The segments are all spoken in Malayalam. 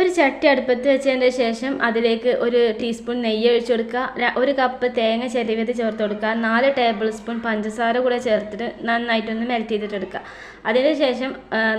ഒരു ചട്ടി അടുപ്പത്ത് വെച്ചതിന് ശേഷം അതിലേക്ക് ഒരു ടീസ്പൂൺ നെയ്യ് ഒഴിച്ചു കൊടുക്കുക. ഒരു കപ്പ് തേങ്ങ ചെരുവിയത് ചേർത്ത് കൊടുക്കുക. നാല് ടേബിൾ സ്പൂൺ പഞ്ചസാര കൂടെ ചേർത്തിട്ട് നന്നായിട്ടൊന്ന് മെൽറ്റ് ചെയ്തിട്ട് എടുക്കുക. അതിന് ശേഷം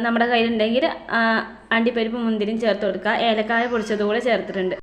നമ്മുടെ കയ്യിലുണ്ടെങ്കിൽ അണ്ടിപ്പരിപ്പ് മുന്തിരിയും ചേർത്ത് കൊടുക്കുക. ഏലക്കായ പൊടിച്ചത് കൂടെ ചേർത്തിട്ടുണ്ട്.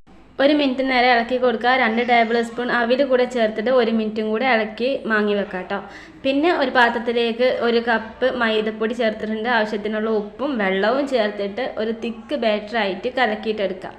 ഒരു മിനിറ്റ് നേരെ ഇളക്കി കൊടുക്കുക. രണ്ട് ടേബിൾ സ്പൂൺ അവിൽ കൂടെ ചേർത്തിട്ട് ഒരു മിനിറ്റും കൂടെ ഇളക്കി മാങ്ങി വെക്കാം കേട്ടോ. പിന്നെ ഒരു പാത്രത്തിലേക്ക് ഒരു കപ്പ് മൈദപ്പൊടി ചേർത്തിട്ടുണ്ട്. ആവശ്യത്തിനുള്ള ഉപ്പും വെള്ളവും ചേർത്തിട്ട് ഒരു തിക്ക് ബാറ്ററായിട്ട് കലക്കിയിട്ടെടുക്കാം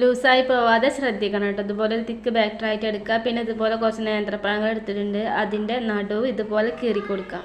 ലൂസായി പോവാതെ ശ്രദ്ധിക്കണം കേട്ടോ. ഇതുപോലെ ഒരു തിക്ക് ബാറ്ററായിട്ട് എടുക്കുക. പിന്നെ ഇതുപോലെ കുറച്ച് നേന്ത്രപ്പഴങ്ങൾ എടുത്തിട്ടുണ്ട്. അതിന്റെ നടുവ് ഇതുപോലെ കീറി കൊടുക്കുക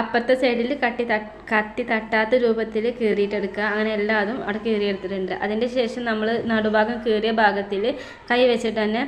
അപ്പുറത്തെ സൈഡിൽ കട്ടി കത്തി തട്ടാത്ത രൂപത്തിൽ കീറിയിട്ടെടുക്കുക. അങ്ങനെ എല്ലാതും അവിടെ കീറിയെടുത്തിട്ടുണ്ട്. അതിന്റെ ശേഷം നമ്മൾ നടുഭാഗം കീറിയ ഭാഗത്തിൽ കൈ വെച്ചിട്ട് തന്നെ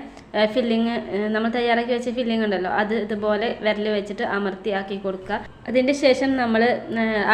ഫില്ലിങ് നമ്മൾ തയ്യാറാക്കി വെച്ച ഫില്ലിങ് ഉണ്ടല്ലോ അത് ഇതുപോലെ വിരൽ വെച്ചിട്ട് അമർത്തി ആക്കി കൊടുക്കുക. അതിന്റെ ശേഷം നമ്മൾ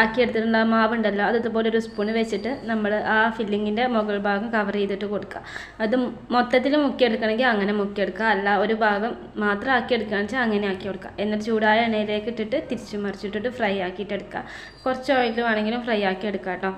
ആക്കിയെടുത്തിട്ടുള്ള മാവുണ്ടല്ലോ അത് ഇതുപോലെ ഒരു സ്പൂൺ വെച്ചിട്ട് നമ്മൾ ആ ഫില്ലിങ്ങിന്റെ മുകൾ ഭാഗം കവർ ചെയ്തിട്ട് കൊടുക്കുക. അത് മൊത്തത്തിൽ മുക്കിയെടുക്കണമെങ്കിൽ അങ്ങനെ മുക്കിയെടുക്കുക. അല്ല ഒരു ഭാഗം മാത്രം ആക്കിയെടുക്കുകയാണെന്ന് വെച്ചാൽ അങ്ങനെ ആക്കി കൊടുക്കുക. എന്നിട്ട് ചൂടായ എണ്ണയിലേക്ക് ഇട്ടിട്ട് തിരിച്ചു മറിച്ചിട്ടിട്ട് ഫ്രൈ ആക്കിയിട്ട് എടുക്കുക കുറച്ച് ഓയിൽ വേണമെങ്കിലും ഫ്രൈ ആക്കി എടുക്കുക കേട്ടോ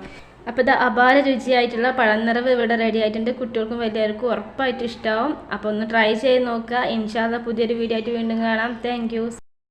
അപ്പോൾ ഇത് അപാര രുചിയായിട്ടുള്ള പഴനിറവ് ഇവിടെ റെഡി ആയിട്ടുണ്ട്. കുട്ടികൾക്കും വലിയവർക്കും ഉറപ്പായിട്ടും ഇഷ്ടമാവും അപ്പോൾ ഒന്ന് ട്രൈ ചെയ്ത് നോക്കുക. ഇൻഷാല്ല പുതിയൊരു വീഡിയോ ആയിട്ട് വീണ്ടും കാണാം. താങ്ക്